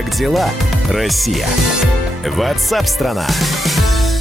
Как дела, Россия? Ватсап-страна!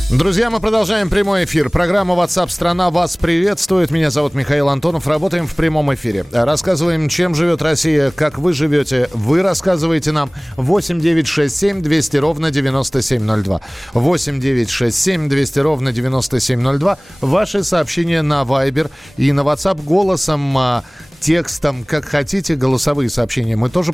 Друзья, мы продолжаем прямой эфир. Программа WhatsApp страна вас приветствует. Меня зовут Михаил Антонов. Работаем в прямом эфире. Рассказываем, чем живет Россия, как вы живете. Вы рассказываете нам 8 9 6 7 200 ровно 9702. 8 9 6 7 200 ровно 9702. Ваши сообщения на Viber и на WhatsApp голосом а, текстом, как хотите, голосовые сообщения мы тоже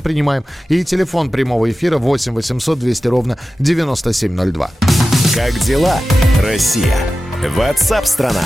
принимаем. И телефон прямого эфира 8 800 200 ровно 9702. Как дела, Россия? Ватсап-страна!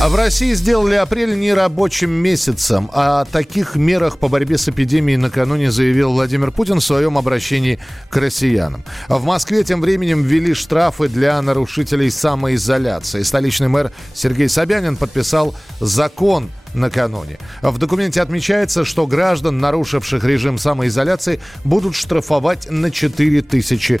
А в России сделали апрель нерабочим месяцем. О таких мерах по борьбе с эпидемией накануне заявил Владимир Путин в своем обращении к россиянам. В Москве тем временем ввели штрафы для нарушителей самоизоляции. Столичный мэр Сергей Собянин подписал закон накануне. В документе отмечается, что граждан, нарушивших режим самоизоляции, будут штрафовать на 4 тысячи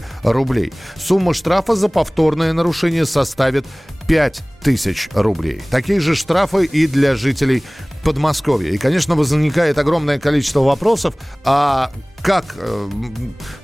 рублей. Сумма штрафа за повторное нарушение составит 5 тысяч рублей. Такие же штрафы и для жителей Подмосковья. И, конечно, возникает огромное количество вопросов, а как, э,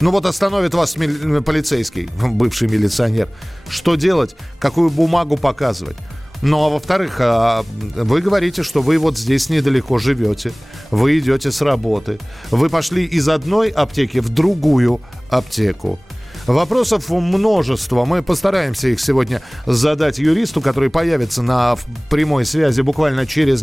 ну вот остановит вас полицейский, бывший милиционер, что делать, какую бумагу показывать? Ну, а во-вторых, а, вы говорите, что вы вот здесь недалеко живете, вы идете с работы, вы пошли из одной аптеки в другую аптеку. Вопросов множество. Мы постараемся их сегодня задать юристу, который появится на прямой связи буквально через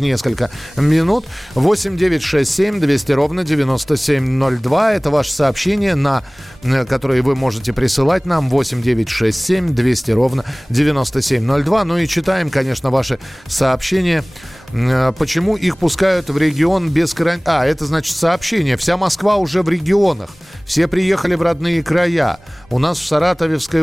несколько минут. 8 9 6 7 200 ровно 9702. Это ваше сообщение, на, э, которое вы можете присылать нам. 8 9 6 7 200 ровно 9702. Ну и читаем, конечно, ваши сообщения. Э, почему их пускают в регион без карантина? А, это значит сообщение. Вся Москва уже в регионах. Все приехали в родные края. У нас в Саратовской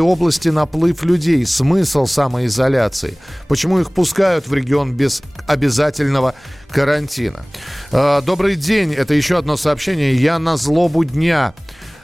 области наплыв людей. Смысл самоизоляции. Почему их пускают в регион без обязательного карантина? Э, добрый день. Это еще одно сообщение. Я на злобу дня.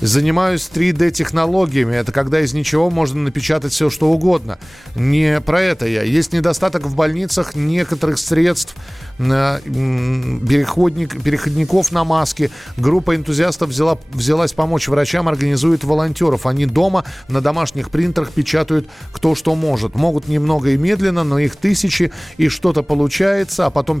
Занимаюсь 3D-технологиями. Это когда из ничего можно напечатать все, что угодно. Не про это я. Есть недостаток в больницах некоторых средств, переходник, переходников на маске. Группа энтузиастов взяла, взялась помочь врачам, организует волонтеров. Они дома на домашних принтерах печатают кто что может. Могут немного и медленно, но их тысячи, и что-то получается, а потом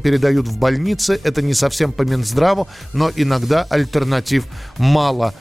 передают в больницы. Это не совсем по Минздраву, но иногда альтернатив мало.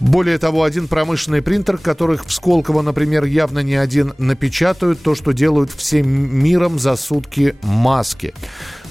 Более того, один промышленный принтер, которых в Сколково, например, явно не один, напечатают то, что делают всем миром за сутки маски.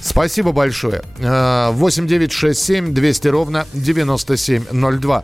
Спасибо большое. 8967 э, 200 ровно 9702.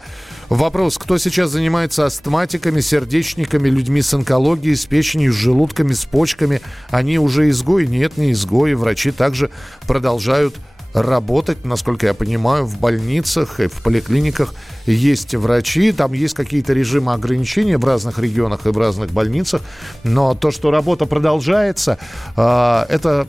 Вопрос, кто сейчас занимается астматиками, сердечниками, людьми с онкологией, с печенью, с желудками, с почками? Они уже изгои? Нет, не изгои. Врачи также продолжают работать, насколько я понимаю, в больницах и в поликлиниках есть врачи, там есть какие-то режимы ограничения в разных регионах и в разных больницах, но то, что работа продолжается, а, это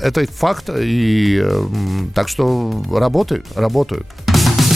это факт, и так что работают, работают.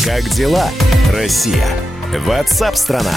Как дела, Россия? Ватсап-страна!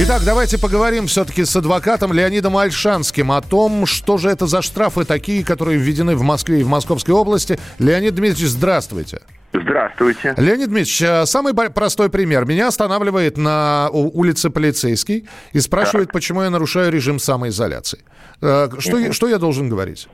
Итак, давайте поговорим все-таки с адвокатом Леонидом Альшанским о том, что же это за штрафы такие, которые введены в Москве и в Московской области. Леонид Дмитриевич, здравствуйте. Здравствуйте. Леонид Дмитриевич, э, самый простой пример. Меня останавливает на улице полицейский и спрашивает, так. почему я нарушаю режим самоизоляции. Э, что, что я должен говорить?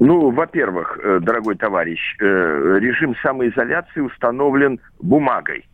Ну, во-первых, э, дорогой товарищ, режим самоизоляции установлен бумагой.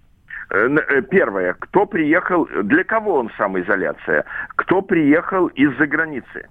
Э, э, первое, кто приехал, для кого он самоизоляция? Кто приехал из-за границы?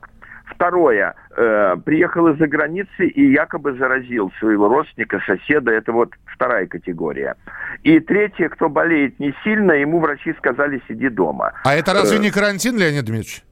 Второе, э, приехал из-за границы и якобы заразил своего родственника, соседа, это вот вторая категория. И третье, кто болеет не сильно, ему врачи сказали, сиди дома. А это разве э, не карантин, Леонид Дмитриевич?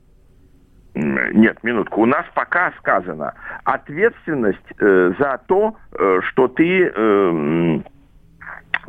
Нет, минутку. У нас пока сказано ответственность э, за то, э, что ты э,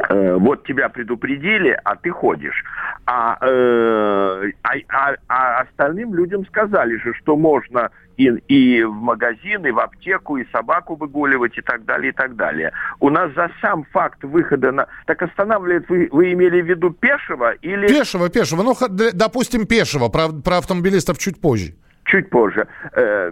Э, вот тебя предупредили, а ты ходишь. А, э, а, а, а остальным людям сказали же, что можно и, и в магазин, и в аптеку, и собаку выгуливать, и так далее, и так далее. У нас за сам факт выхода на... Так останавливает, вы, вы имели в виду пешего или... Пешего, пешего. Ну, допустим, пешего. Про, про автомобилистов чуть позже. Чуть позже. Э,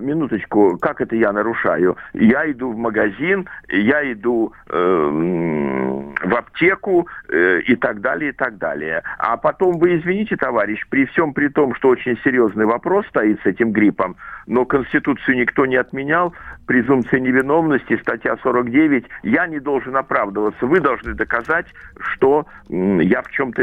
минуточку, как это я нарушаю? Я иду в магазин, я иду э, в аптеку э, и так далее, и так далее. А потом вы извините, товарищ, при всем при том, что очень серьезный вопрос стоит с этим гриппом, но Конституцию никто не отменял, презумпция невиновности, статья 49, я не должен оправдываться. Вы должны доказать, что я в чем-то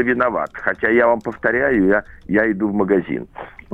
виноват. Хотя я вам повторяю, я, я иду в магазин.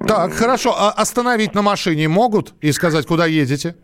Так, хорошо. А остановить на машине могут и сказать, куда едете?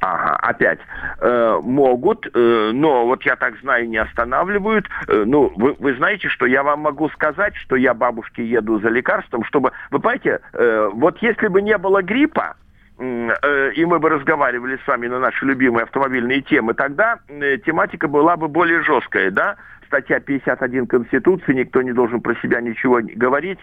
Ага, опять. Э, могут, э, но вот я так знаю, не останавливают. Э, ну, вы, вы знаете, что я вам могу сказать, что я бабушке еду за лекарством, чтобы... Вы понимаете, э, вот если бы не было гриппа, и мы бы разговаривали с вами на наши любимые автомобильные темы, тогда э, тематика была бы более жесткая, да? статья 51 Конституции, никто не должен про себя ничего говорить.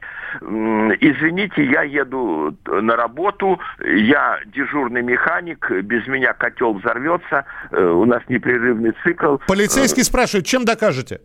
Извините, я еду на работу, я дежурный механик, без меня котел взорвется, э, у нас непрерывный цикл. Полицейский спрашивает, чем докажете?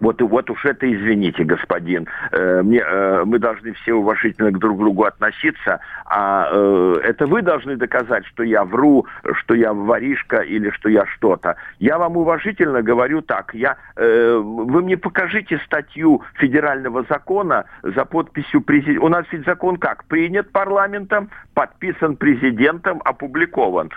Вот, вот уж это извините, господин. Э, мне, э, мы должны все уважительно к друг другу относиться, а э, это вы должны доказать, что я вру, что я воришка или что я что-то. Я вам уважительно говорю так. Я, э, вы мне покажите статью федерального закона за подписью президента. У нас ведь закон как? Принят парламентом, подписан президентом, опубликован.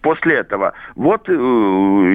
После этого. Вот э,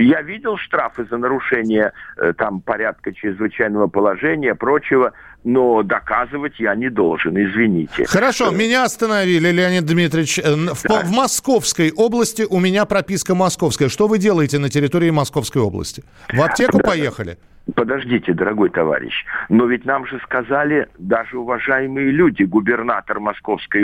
я видел штрафы за нарушение э, там порядка чрезвычайного положения, прочего, но доказывать я не должен, извините. Хорошо, э, меня остановили, Леонид Дмитриевич. Э, в, да. в Московской области у меня прописка московская. Что вы делаете на территории Московской области? В аптеку поехали? Подождите, дорогой товарищ, но ведь нам же сказали даже уважаемые люди, губернатор Московской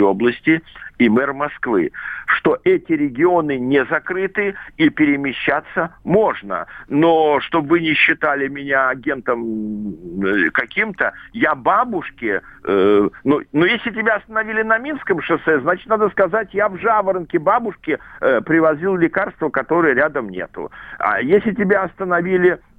области и мэр Москвы, что эти регионы не закрыты и перемещаться можно. Но чтобы вы не считали меня агентом э, каким-то, я бабушке, э, ну, ну если тебя остановили на Минском шоссе, значит надо сказать, я в Жаворонке бабушке э, привозил лекарства, которые рядом нету. А если тебя остановили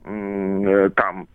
там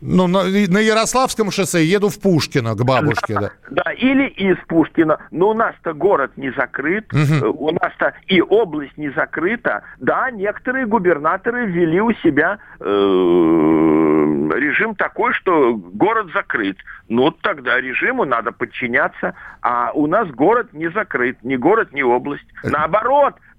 ну, на, на Ярославском шоссе еду в Пушкино к бабушке, да. Да, да или из Пушкина. Но у нас-то город не закрыт, угу. у нас-то и область не закрыта. Да, некоторые губернаторы ввели у себя э, режим такой, что город закрыт. Ну, тогда режиму надо подчиняться. А у нас город не закрыт, ни город, ни область. Э. Наоборот,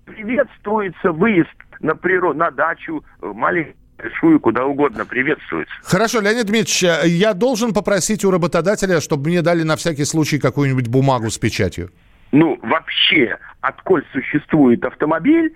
приветствуется выезд на природу, на дачу, маленькую большую, куда угодно приветствуется. Хорошо, Леонид Дмитриевич, э, я должен попросить у работодателя, чтобы мне дали на всякий случай какую-нибудь бумагу с печатью? Ну, вообще, отколь существует автомобиль,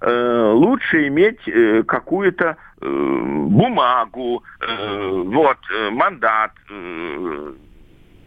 э, лучше иметь э, какую-то э, бумагу, э, вот, э, мандат, э,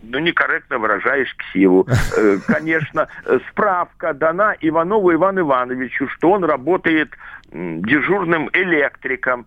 ну, некорректно выражаешь ксиву. Э, конечно, справка дана Иванову Ивану Ивановичу, что он работает дежурным электриком,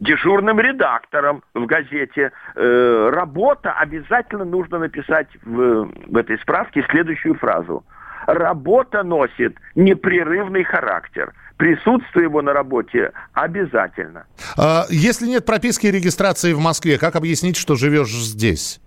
дежурным редактором в газете. Э, работа обязательно нужно написать в, в этой справке следующую фразу. Работа носит непрерывный характер. Присутствие его на работе обязательно. А, если нет прописки и регистрации в Москве, как объяснить, что живешь здесь?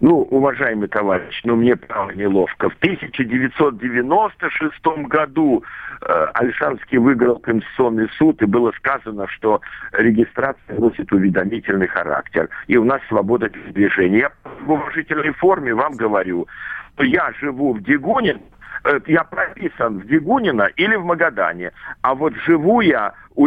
Ну, уважаемый товарищ, ну мне право неловко. В 1996 году э, Альшанский выиграл Конституционный суд, и было сказано, что регистрация носит уведомительный характер. И у нас свобода движения. Я в уважительной форме вам говорю, что я живу в Дегоне, Э, я прописан в Дегунино или в Магадане. А вот живу я у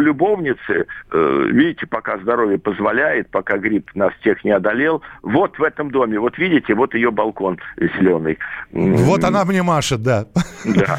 любовницы, э, видите, пока здоровье позволяет, пока грипп нас всех не одолел, вот в этом доме, вот видите, вот ее балкон зеленый. Вот она мне машет, да. Да,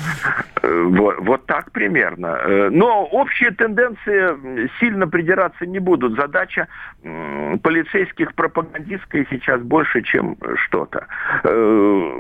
э, вот, вот так примерно. Но общие тенденции сильно придираться не будут. Задача полицейских пропагандистская сейчас больше, чем что-то.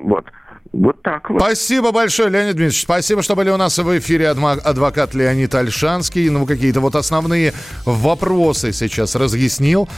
Вот. Вот так вот. Спасибо большое, Леонид Дмитриевич. Спасибо, что были у нас в эфире адвокат Леонид Альшанский. Ну, какие-то вот основные вопросы сейчас разъяснил.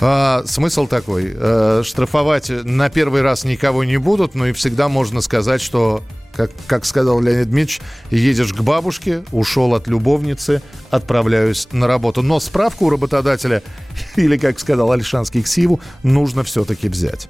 А, смысл такой. А, штрафовать на первый раз никого не будут, но и всегда можно сказать, что как, как сказал Леонид Дмитриевич, едешь к бабушке, ушел от любовницы, отправляюсь на работу. Но справку у работодателя, или, как сказал Альшанский, к СИВу, нужно все-таки взять.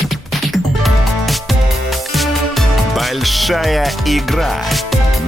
Большая игра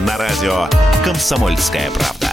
на радио «Комсомольская правда».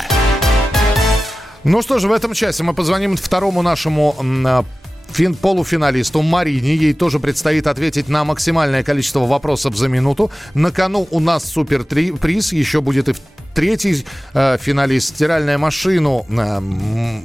Ну что же, в этом часе мы позвоним второму нашему а, фин полуфиналисту Марине. Ей тоже предстоит ответить на максимальное количество вопросов за минуту. На кону у нас супер приз. Еще будет и третий э, финалист. Стиральная машину э,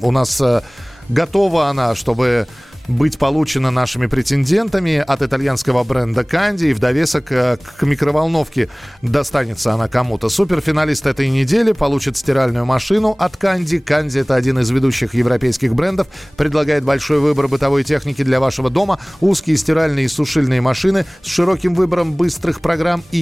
у нас э, готова она, чтобы быть получена нашими претендентами от итальянского бренда Канди. И в довесок э, к микроволновке достанется она кому-то. Суперфиналист этой недели получит стиральную машину от Канди. Канди это один из ведущих европейских брендов. Предлагает большой выбор бытовой техники для вашего дома. Узкие стиральные и сушильные машины с широким выбором быстрых программ и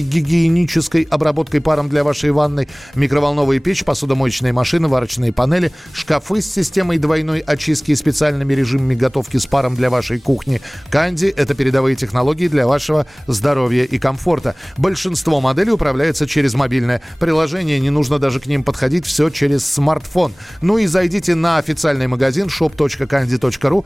гигиенической обработкой паром для вашей ванной. Микроволновые печь, посудомоечные машины, варочные панели, шкафы с системой двойной очистки и специальными режимами готовки с паром для вашей кухни. Канди – это передовые технологии для вашего здоровья и комфорта. Большинство моделей управляется через мобильное приложение, не нужно даже к ним подходить, все через смартфон. Ну и зайдите на официальный магазин shop.candy.ru.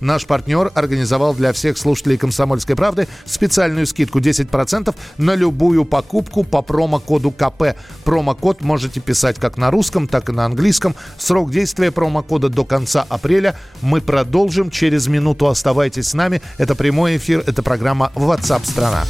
Наш партнер организовал для всех слушателей «Комсомольской правды» специальную скидку 10% на любую покупку по промокоду КП. Промокод можете писать как на русском, так и на английском. Срок действия промокода до конца апреля. Мы продолжим через минуту минуту оставайтесь с нами. Это прямой эфир, это программа WhatsApp страна.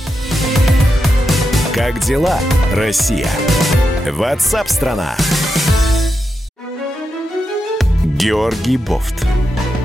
Как дела, Россия? WhatsApp страна. Георгий Бофт.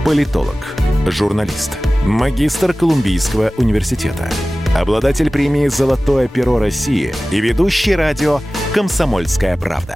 Политолог, журналист, магистр Колумбийского университета, обладатель премии «Золотое перо России» и ведущий радио «Комсомольская правда»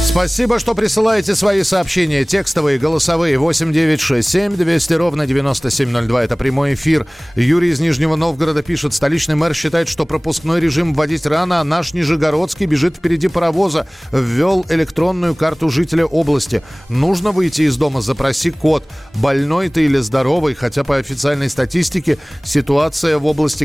Спасибо, что присылаете свои сообщения. Текстовые, голосовые. 8967 200 ровно 9702. Это прямой эфир. Юрий из Нижнего Новгорода пишет. Столичный мэр считает, что пропускной режим вводить рано, а наш Нижегородский бежит впереди паровоза. Ввел электронную карту жителя области. Нужно выйти из дома, запроси код. Больной ты или здоровый. Хотя по официальной статистике ситуация в области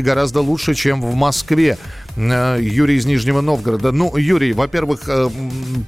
гораздо лучше, чем в Москве. Э, Юрий из Нижнего Новгорода. Ну, Юрий, во-первых, э,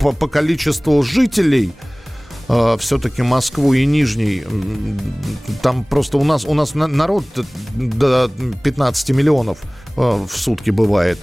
по, по количеству жителей э, все-таки Москву и Нижний, там просто у нас, у нас народ до 15 миллионов в сутки бывает.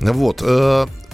Вот.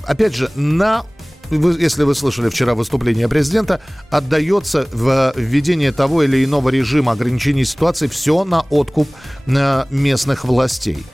Опять же, на если вы слышали вчера выступление президента, отдается в введение того или иного режима ограничений ситуации все на откуп местных властей.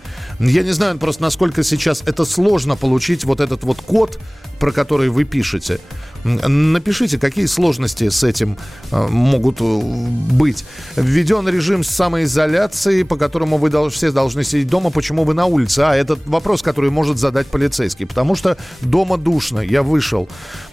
Я не знаю просто, насколько сейчас это сложно получить вот этот вот код, про который вы пишете. Напишите, какие сложности с этим э, могут э, быть. Введен режим самоизоляции, по которому вы все должны сидеть дома. Почему вы на улице? А, это вопрос, который может задать полицейский. Потому что дома душно, я вышел.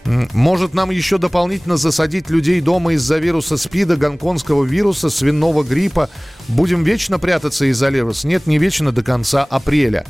Может нам еще дополнительно засадить людей дома из-за вируса СПИДа, гонконгского вируса, свиного гриппа. Будем вечно прятаться и изолироваться? Нет, не вечно до конца апреля.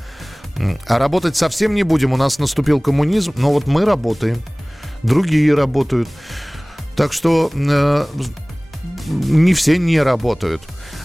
А работать совсем не будем. У нас наступил коммунизм, но вот мы работаем другие работают. Так что э, не все не работают.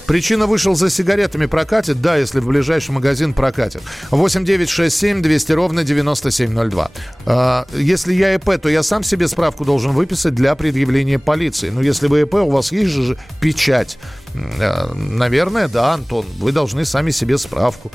Причина вышел за сигаретами прокатит? Да, если в ближайший магазин прокатит. 8 9 6 7 200 ровно 9702. А, если я ИП, то я сам себе справку должен выписать для предъявления полиции. Но если вы ИП, у вас есть же печать. А, наверное, да, Антон, вы должны сами себе справку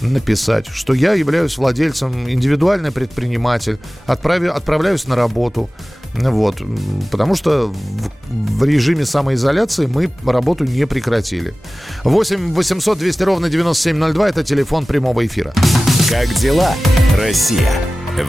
написать, что я являюсь владельцем, индивидуальный предприниматель, отправи, отправляюсь на работу. Вот, потому что в, в режиме самоизоляции мы работу не прекратили. 8 800 200 ровно 9702 это телефон прямого эфира. Как дела, Россия?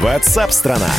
Ватсап-страна!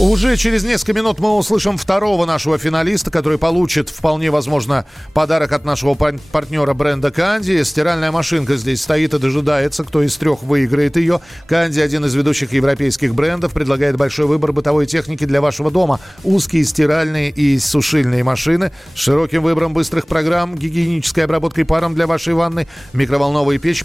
Уже через несколько минут мы услышим второго нашего финалиста, который получит, вполне возможно, подарок от нашего партнера бренда Канди. Стиральная машинка здесь стоит и дожидается, кто из трех выиграет ее. Канди, один из ведущих европейских брендов, предлагает большой выбор бытовой техники для вашего дома. Узкие стиральные и сушильные машины с широким выбором быстрых программ, гигиенической обработкой паром для вашей ванны, микроволновые печи,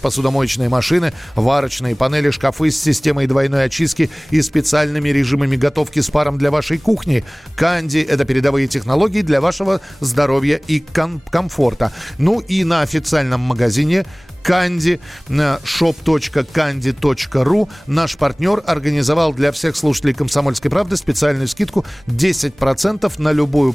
посудомоечные машины, варочные панели, шкафы с системой двойной очистки и специальными режимами готовки напитки с паром для вашей кухни. Канди – это передовые технологии для вашего здоровья и ком- комфорта. Ну и на официальном магазине Канди, shop.candy.ru. Наш партнер организовал для всех слушателей «Комсомольской правды» специальную скидку 10% на любую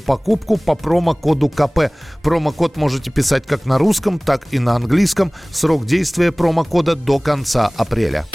покупку по промокоду КП. Промокод можете писать как на русском, так и на английском. Срок действия промокода до конца апреля.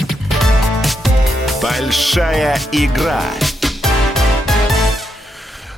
Большая игра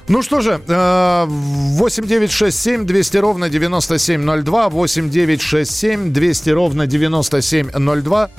ну что же, 8967 200 ровно 9702, 8967 200 ровно 9702.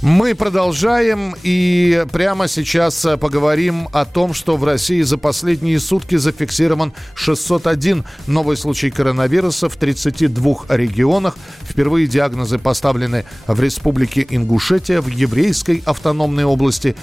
Мы продолжаем и прямо сейчас поговорим о том, что в России за последние сутки зафиксирован 601 новый случай коронавируса в 32 регионах. Впервые диагнозы поставлены в Республике Ингушетия, в Еврейской автономной области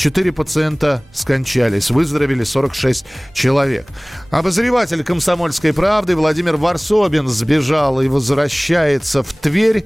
Четыре пациента скончались, выздоровели 46 человек. Обозреватель «Комсомольской правды» Владимир Варсобин сбежал и возвращается в Тверь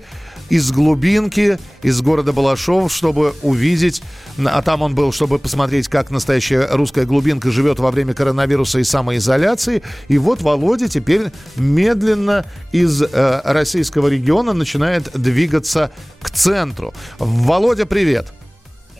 из глубинки, из города Балашов, чтобы увидеть, а там он был, чтобы посмотреть, как настоящая русская глубинка живет во время коронавируса и самоизоляции. И вот Володя теперь медленно из э, российского региона начинает двигаться к центру. Володя, привет!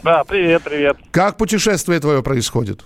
Да, привет, привет. Как путешествие твое происходит?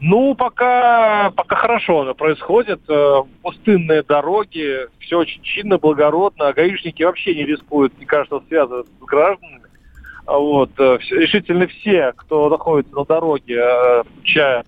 Ну, пока, пока хорошо оно происходит. Э, пустынные дороги, все очень чинно, благородно. Гаишники вообще не рискуют, мне кажется, связываться с гражданами. А вот. Э, решительно все, кто находится на дороге, э, включая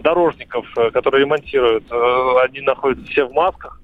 дорожников, которые ремонтируют, они находятся все в масках.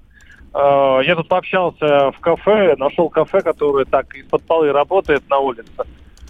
Я тут пообщался в кафе, нашел кафе, которое так из-под полы работает на улице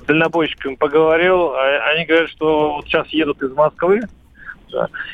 дальнобойщиками поговорил, а они говорят, что вот сейчас едут из Москвы,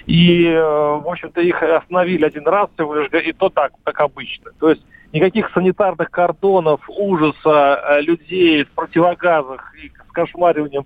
и, э, в общем-то, их остановили один раз всего лишь, и то так, как обычно. То есть никаких санитарных кордонов, ужаса, э, людей в противогазах и с кошмариванием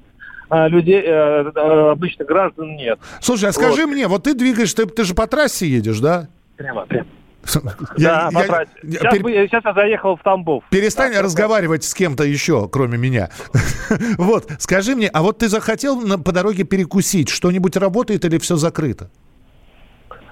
э, людей, обычных граждан нет. Слушай, а скажи вот. мне, вот ты двигаешь, ты, ты же по трассе едешь, да? Прямо, прямо. Я, да, я, я, сейчас, пер... бы, сейчас я заехал в Тамбов. Перестань да, разговаривать с кем-то еще, кроме меня. вот, скажи мне, а вот ты захотел на, по дороге перекусить? Что-нибудь работает или все закрыто?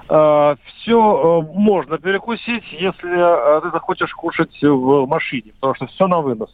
Uh, все uh, можно перекусить, если uh, ты захочешь кушать в машине, потому что все на вынос.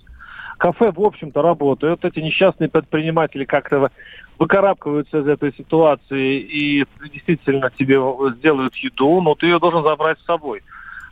Кафе, в общем-то, работают. Эти несчастные предприниматели как-то выкарабкиваются из этой ситуации и действительно тебе сделают еду, но ты ее должен забрать с собой.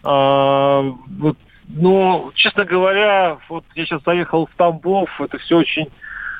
А, вот, ну, честно говоря, вот я сейчас заехал в Тамбов, это все очень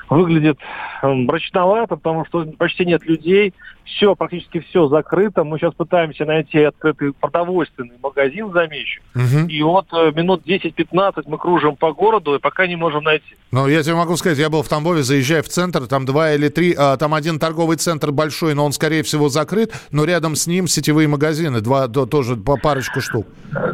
выглядит мрачновато, потому что почти нет людей, все, практически все закрыто. Мы сейчас пытаемся найти открытый продовольственный магазин, замечу. Угу. И вот э, минут 10-15 мы кружим по городу и пока не можем найти. Ну, я тебе могу сказать, я был в Тамбове, заезжая в центр, там два или три, а, там один торговый центр большой, но он, скорее всего, закрыт, но рядом с ним сетевые магазины, два, то, тоже по парочку штук.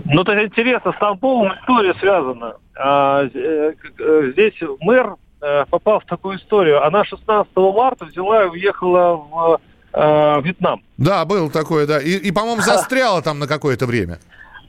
Ну, это интересно, с Тамбовом история связана. А, э, э, здесь мэр попал в такую историю. Она 16 марта взяла и уехала в э, Вьетнам. Да, был такое, да. И, и по-моему, застряла там на какое-то время.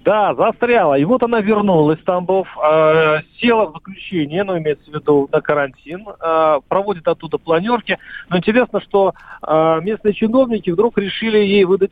Да, застряла. И вот она вернулась в Тамбов, э, села в заключение, ну, имеется в виду на карантин, э, проводит оттуда планерки. Но интересно, что э, местные чиновники вдруг решили ей выдать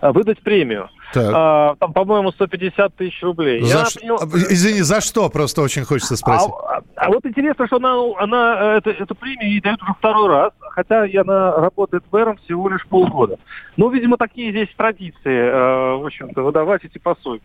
Э, выдать премию. Так. А, там, по-моему, 150 тысяч рублей. За ш... понял... Извини, за что? Просто очень хочется спросить. А, а, а вот интересно, что она, она э, это, эту премию ей дают уже второй раз, хотя она работает мэром всего лишь полгода. Ну, видимо, такие здесь традиции, э, в общем-то, выдавать эти пособия.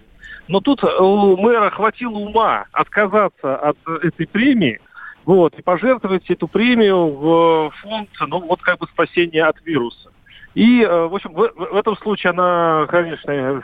Но тут у мэра хватило ума отказаться от этой премии, вот, и пожертвовать эту премию в фонд, ну, вот как бы спасения от вируса. И, э, в общем, в, в этом случае она, конечно,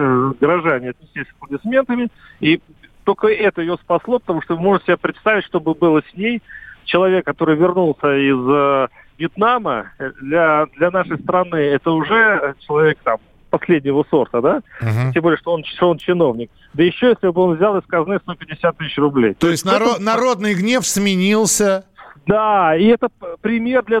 горожане отнеслись с аплодисментами, и только это ее спасло, потому что вы можете себе представить, что бы было с ней. Человек, который вернулся из э, Вьетнама, для, для нашей страны это уже человек там последнего сорта, да? Uh-huh. Тем более, что он, что он чиновник. Да еще, если бы он взял из казны 150 тысяч рублей. То есть народ, народный гнев сменился да, и это пример для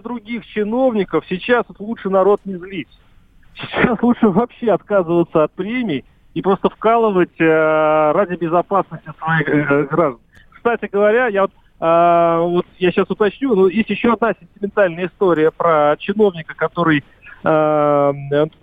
других чиновников. Сейчас лучше народ не злить. Сейчас лучше вообще отказываться от премий и просто вкалывать э, ради безопасности своих э, граждан. Кстати говоря, я вот а, вот я сейчас уточню, но есть еще одна сентиментальная история про чиновника, который... А,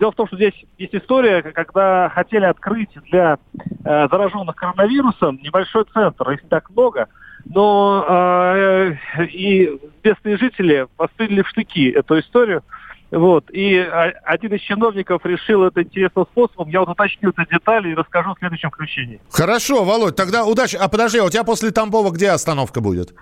дело в том, что здесь есть история, когда хотели открыть для а, зараженных коронавирусом небольшой центр, их не так много, но э, и местные жители восприняли в штыки эту историю. Вот. И один из чиновников решил это интересным способом. Я вот уточню эти детали и расскажу в следующем включении. Хорошо, Володь, тогда удачи. А подожди, а у тебя после Тамбова где остановка будет?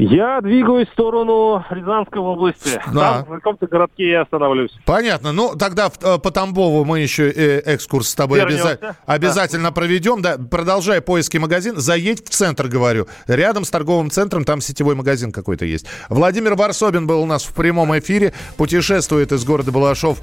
Я двигаюсь в сторону Рязанской области. Да. Там, в каком-то городке я остановлюсь. Понятно. Ну, тогда э, по Тамбову мы еще э, экскурс с тобой обяза- обязательно да. проведем. Да, продолжай поиски магазин. Заедь в центр, говорю. Рядом с торговым центром там сетевой магазин какой-то есть. Владимир Варсобин был у нас в прямом эфире. Путешествует из города Балашов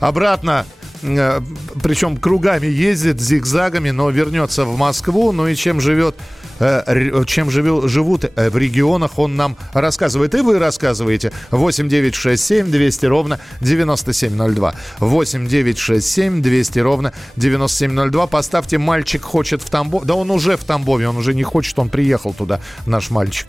обратно э, причем кругами ездит, зигзагами, но вернется в Москву. Ну и чем живет Э, чем живут э, в регионах, он нам рассказывает. И вы рассказываете. 8 9 6 7 200 ровно 9702. 8 9 6 7 200 ровно 9702. Поставьте «Мальчик хочет в Тамбове». Да он уже в Тамбове, он уже не хочет, он приехал туда, наш мальчик.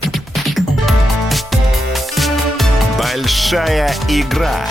Большая игра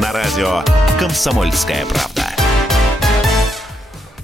на радио «Комсомольская правда».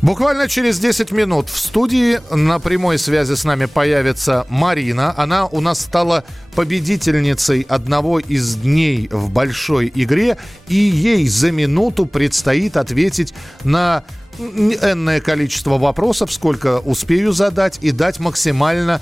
Буквально через 10 минут в студии на прямой связи с нами появится Марина. Она у нас стала победительницей одного из дней в большой игре. И ей за минуту предстоит ответить на энное количество вопросов, сколько успею задать, и дать максимально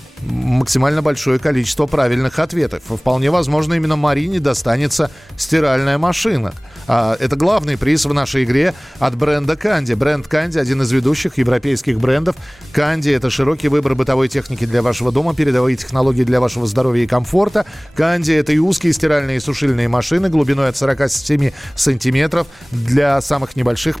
максимально большое количество правильных ответов. Вполне возможно, именно Марине достанется стиральная машина. А, это главный приз в нашей игре от бренда Канди. Бренд Канди – один из ведущих европейских брендов. Канди – это широкий выбор бытовой техники для вашего дома, передовые технологии для вашего здоровья и комфорта. Канди – это и узкие стиральные и сушильные машины глубиной от 47 сантиметров. Для самых небольших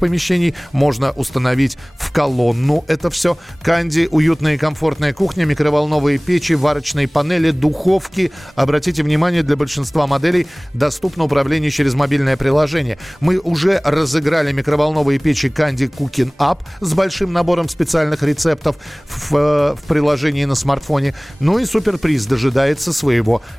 помещений можно установить в колонну это все. Канди – уютная и комфортная кухня, микроволновые печи, варочные панели, духовки. Обратите внимание, для большинства моделей доступно управление через мобильное приложение. Мы уже разыграли микроволновые печи Candy Cooking Up с большим набором специальных рецептов в, э, в приложении на смартфоне. Ну и суперприз дожидается своего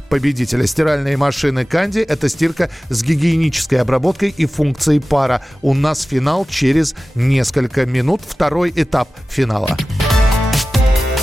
победителя. Стиральные машины Candy – это стирка с гигиенической обработкой и функцией пара. У нас финал через несколько минут. Второй этап финала.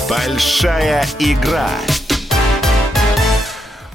Большая игра.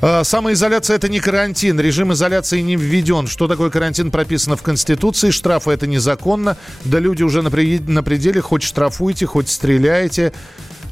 А, самоизоляция – это не карантин. Режим изоляции не введен. Что такое карантин, прописано в Конституции. Штрафы – это незаконно. Да люди уже на пределе. Хоть штрафуйте, хоть стреляйте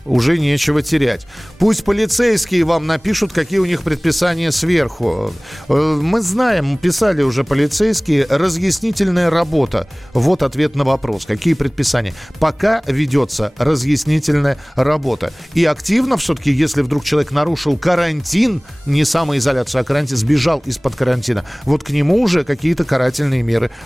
уже нечего терять. Пусть полицейские вам напишут, какие у них предписания сверху. Э, мы знаем, писали уже полицейские, разъяснительная работа. Вот ответ на вопрос. Какие предписания? Пока ведется разъяснительная работа. И активно все-таки, если вдруг человек нарушил карантин, не самоизоляцию, а карантин, сбежал из-под карантина, вот к нему уже какие-то карательные меры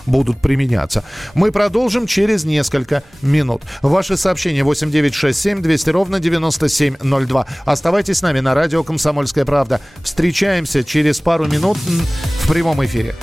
будут применяться. Мы продолжим через несколько минут. Ваши сообщения 8967 200 ровно ровно 9702. Оставайтесь с нами на радио «Комсомольская правда». Встречаемся через пару минут в прямом эфире.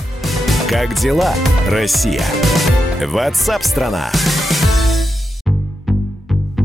Как дела, Россия? Ватсап-страна!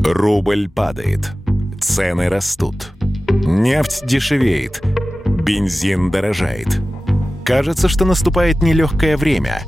Рубль падает. Цены растут. Нефть дешевеет. Бензин дорожает. Кажется, что наступает нелегкое время.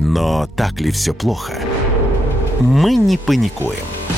Но так ли все плохо? Мы не паникуем –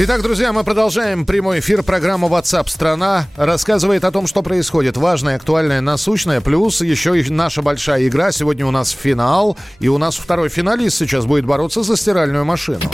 Итак, друзья, мы продолжаем прямой эфир. Программа WhatsApp страна рассказывает о том, что происходит. Важное, актуальное, насущное. Плюс еще и наша большая игра. Сегодня у нас финал. И у нас второй финалист сейчас будет бороться за стиральную машину.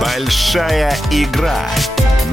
Большая игра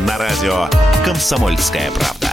на радио «Комсомольская правда».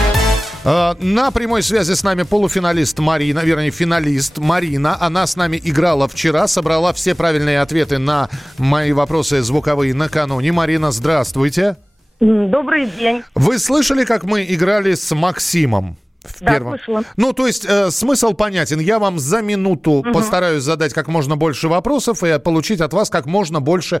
А, на прямой связи с нами полуфиналист Марина, вернее, финалист Марина. Она с нами играла вчера, собрала все правильные ответы на мои вопросы звуковые накануне. Марина, здравствуйте. Добрый день. Вы слышали, как мы играли с Максимом? В да, первом. слышала. Ну, то есть э, смысл понятен. Я вам за минуту угу. постараюсь задать как можно больше вопросов и получить от вас как можно больше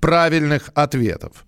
правильных ответов.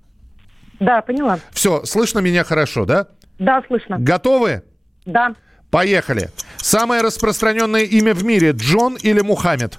Да, поняла. Все, слышно меня хорошо, да? Да, слышно. Готовы? Да. Поехали. Самое распространенное имя в мире Джон или Мухаммед?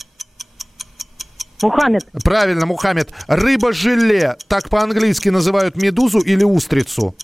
Мухаммед. Правильно, Мухаммед. Рыба-желе. Так по-английски называют медузу или устрицу?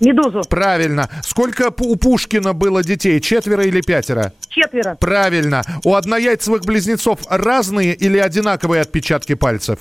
Медузу. Правильно. Сколько у Пушкина было детей? Четверо или пятеро? Четверо. Правильно. У однояйцевых близнецов разные или одинаковые отпечатки пальцев?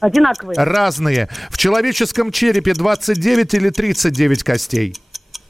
Одинаковые. Разные. В человеческом черепе 29 или 39 костей?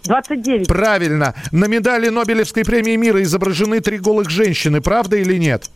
29. Правильно. На медали Нобелевской премии мира изображены три голых женщины. Правда или нет?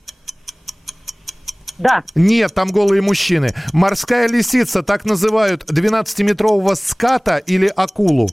Да. Нет, там голые мужчины. Морская лисица, так называют 12-метрового ската или акулу?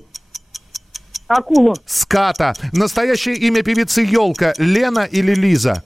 Акулу. Ската. Настоящее имя певицы Елка Лена или Лиза?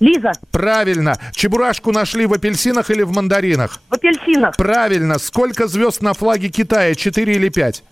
Лиза. Правильно. Чебурашку нашли в апельсинах или в мандаринах? В апельсинах. Правильно. Сколько звезд на флаге Китая? Четыре или пять?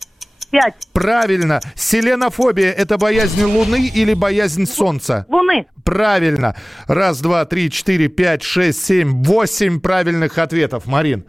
Пять. Правильно. Селенофобия – это боязнь Луны или боязнь Солнца? Луны. Правильно. Раз, два, три, четыре, пять, шесть, семь, восемь правильных ответов, Марин.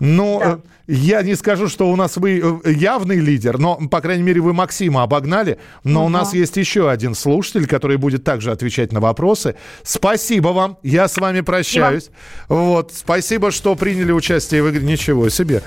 Ну, да. Э, я не скажу, что у нас вы э, явный лидер, но, по крайней мере, вы Максима обогнали. Но угу. у нас есть еще один слушатель, который будет также отвечать на вопросы. Спасибо вам. Я с вами прощаюсь. Спасибо. Вот. Спасибо, что приняли участие в игре. Ничего себе.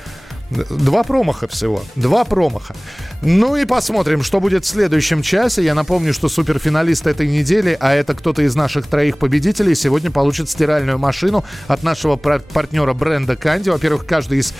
Два промаха всего. Два промаха. Ну и посмотрим, что будет в следующем часе. Я напомню, что суперфиналист этой недели, а это кто-то из наших троих победителей, сегодня получит стиральную машину от нашего партнера бренда Канди. Во-первых, каждый из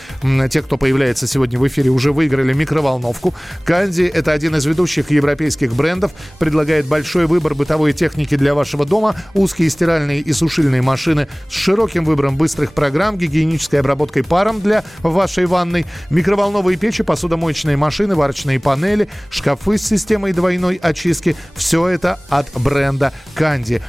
тех, кто появляется сегодня в эфире, уже выиграли микроволновку. Канди – это один из ведущих европейских брендов, предлагает большой выбор бытовой техники для вашего дома, узкие стиральные и сушильные машины с широким выбором быстрых программ, гигиенической обработкой паром для вашей ванны, ванной, микроволновые печи, посудомоечные машины, варочные панели, шкафы с системой двойной очистки. Все это от бренда Канди.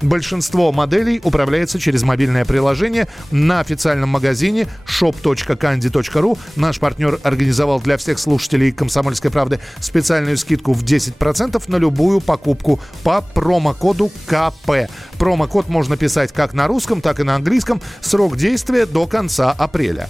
Большинство моделей управляется через мобильное приложение на официальном магазине shop.candy.ru. Наш партнер организовал для всех слушателей «Комсомольской правды» специальную скидку в 10% на любую покупку по промокоду КП. Промокод можно писать как на русском, так и на английском. Срок действия до конца апреля.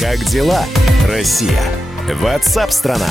Как дела, Россия? Ватсап-страна!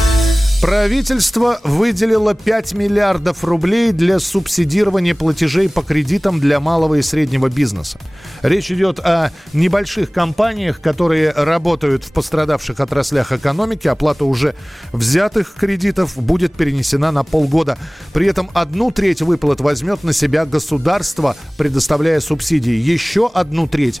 Правительство выделило 5 миллиардов рублей для субсидирования платежей по кредитам для малого и среднего бизнеса. Речь идет о небольших компаниях, которые работают в пострадавших отраслях экономики. Оплата уже взятых кредитов будет перенесена на полгода. При этом одну треть выплат возьмет на себя государство, предоставляя субсидии. Еще одну треть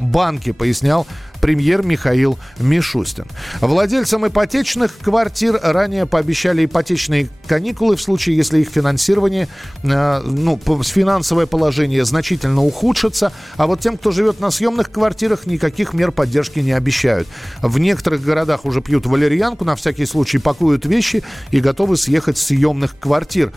банки, пояснял премьер Михаил Мишустин. Владельцам ипотечных квартир ранее пообещали ипотечные каникулы в случае, если их финансирование, э, ну, финансовое положение значительно ухудшится. А вот тем, кто живет на съемных квартирах, никаких мер поддержки не обещают. В некоторых городах уже пьют валерьянку, на всякий случай пакуют вещи и готовы съехать с съемных квартир.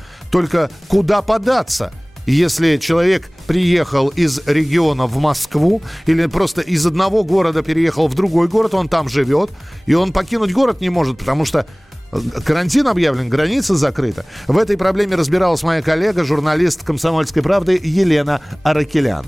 Только куда податься? Если человек приехал из региона в Москву или просто из одного города переехал в другой город, он там живет, и он покинуть город не может, потому что э, Карантин объявлен, граница закрыта. В этой проблеме разбиралась моя коллега, журналист «Комсомольской правды» Елена Аракелян.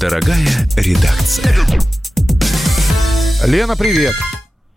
Дорогая редакция. Лена, привет.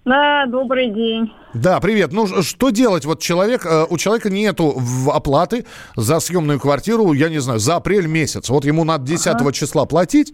Да, добрый день. Да, привет. Ну, что делать? Вот человек, э, у человека нету оплаты за съемную квартиру, я не знаю, за апрель месяц. Вот ему надо 10 ага. числа платить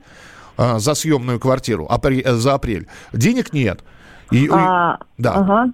э, за съемную квартиру апрель, э, за апрель. Денег нет. И, а, да. Ага.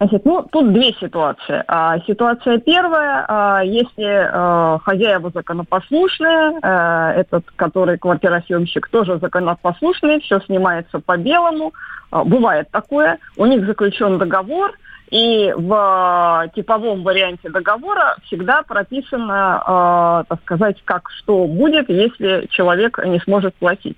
Значит, ну, тут две ситуации. А, ситуация первая, а, если а, хозяева законопослушные, а, этот, который квартиросъемщик, тоже законопослушный, все снимается по белому, а, бывает такое, у них заключен договор, и в типовом варианте договора всегда прописано, э, так сказать, как что будет, если человек не сможет платить.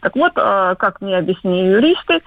Так вот, э, как мне объяснили юристы,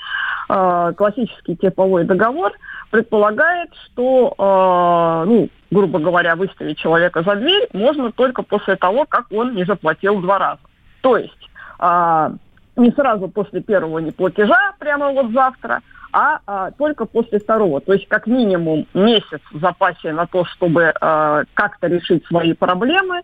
э, классический типовой договор предполагает, что, э, ну, грубо говоря, выставить человека за дверь можно только после того, как он не заплатил два раза. То есть э, не сразу после первого неплатежа, прямо вот завтра, а, а только после второго. То есть как минимум месяц в запасе на то, чтобы как-то решить свои проблемы,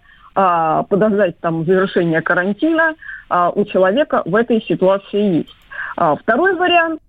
подождать там завершения карантина у человека в этой ситуации есть. Второй вариант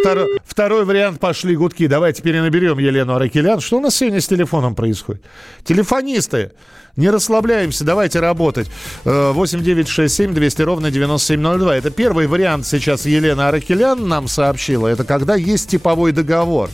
Второй, второй вариант пошли гудки. Давайте перенаберем Елену Аракелян. Что у нас сегодня с телефоном происходит? Телефонисты, не расслабляемся, давайте работать. 8 9 6 7 200 ровно 9702. Это первый вариант сейчас Елена Аракелян нам сообщила. Это когда есть типовой договор.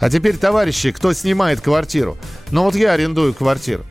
А теперь, товарищи, кто снимает квартиру? Ну вот я арендую квартиру.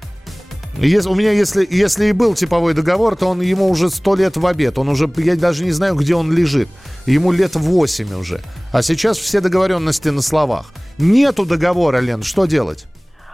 Если, у меня, если, если и был типовой договор, то он ему уже сто лет в обед. Он уже, я даже не знаю, где он лежит. Ему лет восемь уже. А сейчас все договоренности на словах. Нету договора, Лен, что делать?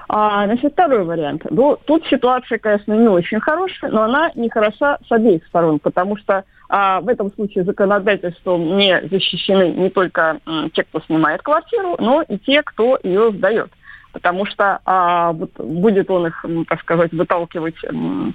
А, значит, второй вариант. Ну, тут ситуация, конечно, не очень хорошая, но она не хороша с обеих сторон, потому что а, в этом случае законодательством не защищены не только м, те, кто снимает квартиру, но и те, кто ее сдает потому что а, вот будет он их, так сказать, выталкивать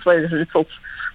своих жильцов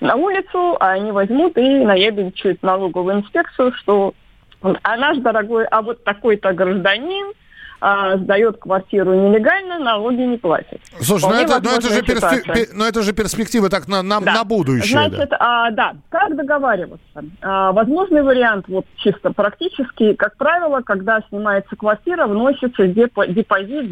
на улицу, а они возьмут и наебенчают налоговую инспекцию, что а наш дорогой, а вот такой-то гражданин, а, сдает квартиру нелегально, налоги не платит. Слушай, ну это, ну, это же перспек... ну это же перспектива так на, на, да. на будущее. Значит, да. А, да, как договариваться? А, возможный вариант, вот чисто практически, как правило, когда снимается квартира, вносится депозит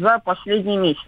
за последний месяц.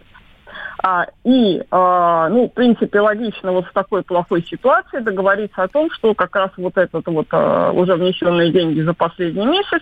А, и, а, ну, в принципе, логично вот в такой плохой ситуации договориться о том, что как раз вот этот вот а, уже внесенные деньги за последний месяц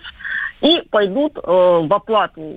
и пойдут э, в оплату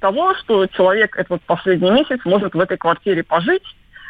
того, что человек этот последний месяц может в этой квартире пожить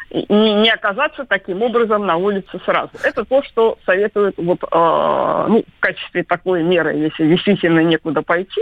и не оказаться таким образом на улице сразу. Это то, что советуют вот, э, ну, в качестве такой меры, если действительно некуда пойти,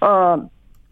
э,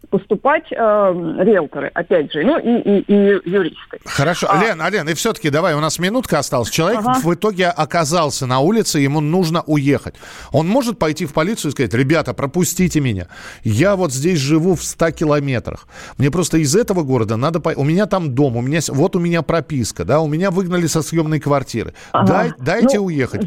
поступать э, риэлторы, опять же, ну и, и, и юристы. Хорошо. А... Лен, а, Лен, и все-таки давай, у нас минутка осталась. Человек ага. в итоге оказался на улице, ему нужно уехать. Он может пойти в полицию и сказать, ребята, пропустите меня. Я вот здесь живу в 100 километрах. Мне просто из этого города надо... По... У меня там дом, у меня... вот у меня прописка, да, у меня выгнали со съемной квартиры. Ага. Дай, дайте ну, уехать,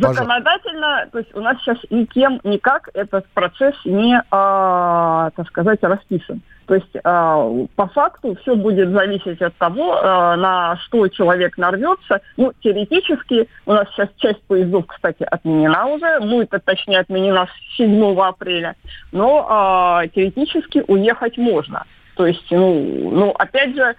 законодательно, пожалуйста. то есть у нас сейчас никем, никак этот процесс не, а, так сказать, расписан. То есть э, по факту все будет зависеть от того, э, на что человек нарвется. Ну, теоретически, у нас сейчас часть поездов, кстати, отменена уже, будет, точнее, отменена с 7 апреля, но э, теоретически уехать можно. То есть, ну, ну опять же,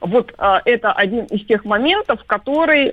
вот э, это один из тех моментов, который э,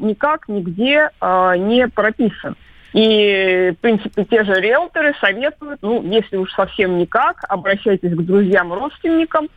никак нигде э, не прописан. И, в принципе, те же риэлторы советуют, ну, если уж совсем никак, обращайтесь к друзьям, родственникам,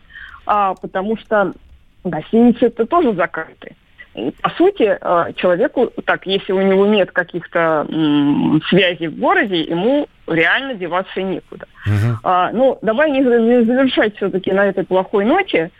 а, потому что гостиницы это тоже закрыты. И, по сути, а, человеку, так, если у него нет каких-то м, связей в городе, ему реально деваться некуда. Угу. А, ну, давай не завершать все-таки на этой плохой ноте.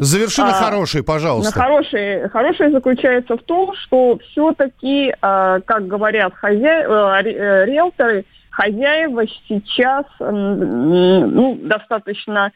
Заверши на а, хороший, пожалуйста. На хороший. Хороший заключается в том, что все-таки, а, как говорят хозя... Э, э, риэлторы, хозяева сейчас ну, достаточно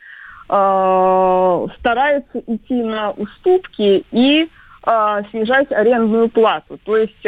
а, стараются идти на уступки и снижать арендную плату. То есть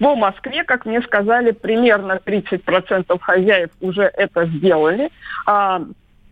по Москве, как мне сказали, примерно 30% хозяев уже это сделали. А,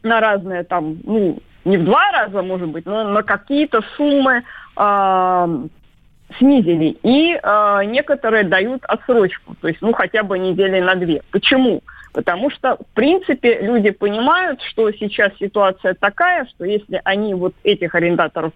на разные там, ну, не в два раза, может быть, но на какие-то суммы э, снизили. И э, некоторые дают отсрочку, то есть, ну, хотя бы недели на две. Почему? Потому что, в принципе, люди понимают, что сейчас ситуация такая, что если они вот этих арендаторов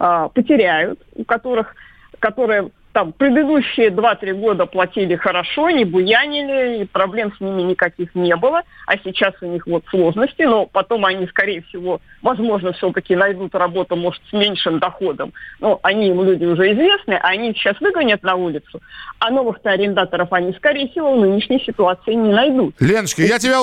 э, потеряют, у которых, которые там предыдущие 2-3 года платили хорошо, не буянили, и проблем с ними никаких не было, а сейчас у них вот сложности, но потом они, скорее всего, возможно, все-таки найдут работу, может, с меньшим доходом. Но они им люди уже известны, а они сейчас выгонят на улицу, а новых-то арендаторов они, скорее всего, в нынешней ситуации не найдут. Леночка, я тебя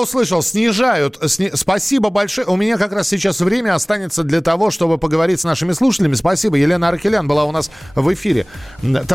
услышал, снижают. Сни... Спасибо большое. У меня как раз сейчас время останется для того, чтобы поговорить с нашими слушателями. Спасибо. Елена Аркелян была у нас в эфире.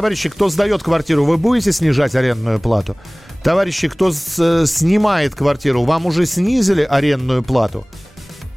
Товарищи, кто сдает квартиру, вы будете снижать арендную плату? Товарищи, кто э, снимает квартиру, вам уже снизили арендную плату?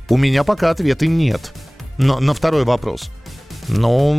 У меня пока ответа нет. Но на второй вопрос. Но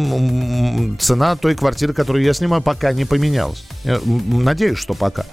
цена той квартиры, которую я снимаю, пока не поменялась. Надеюсь, что пока.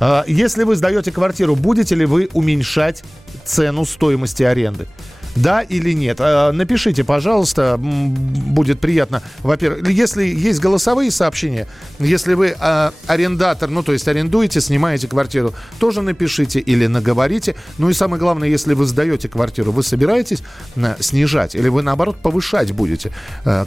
А, если вы сдаете квартиру, будете ли вы уменьшать цену стоимости аренды? Да или нет? А, напишите, пожалуйста, будет приятно. Во-первых, если есть голосовые сообщения, если вы а, арендатор, ну то есть арендуете, снимаете квартиру, тоже напишите или наговорите. Ну и самое главное, если вы сдаете квартиру, вы собираетесь а, снижать или вы наоборот повышать будете а,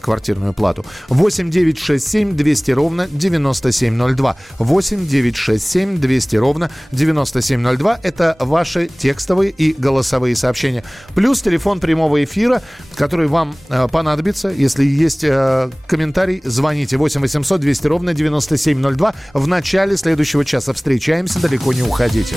квартирную плату? 8 9 6 7 200 ровно 9702. 8 9 6 7 200 ровно 9702. Это ваши текстовые и голосовые сообщения. Плюс телефон телефон прямого эфира, который вам э, понадобится. Если есть э, комментарий, звоните 8 800 200 ровно 9702. В начале следующего часа встречаемся, далеко не уходите.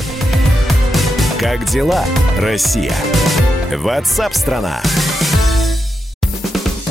Как дела, Россия? Ватсап-страна!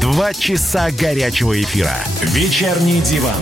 Два часа горячего эфира. «Вечерний диван»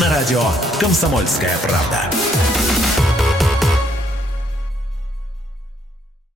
на радио «Комсомольская правда».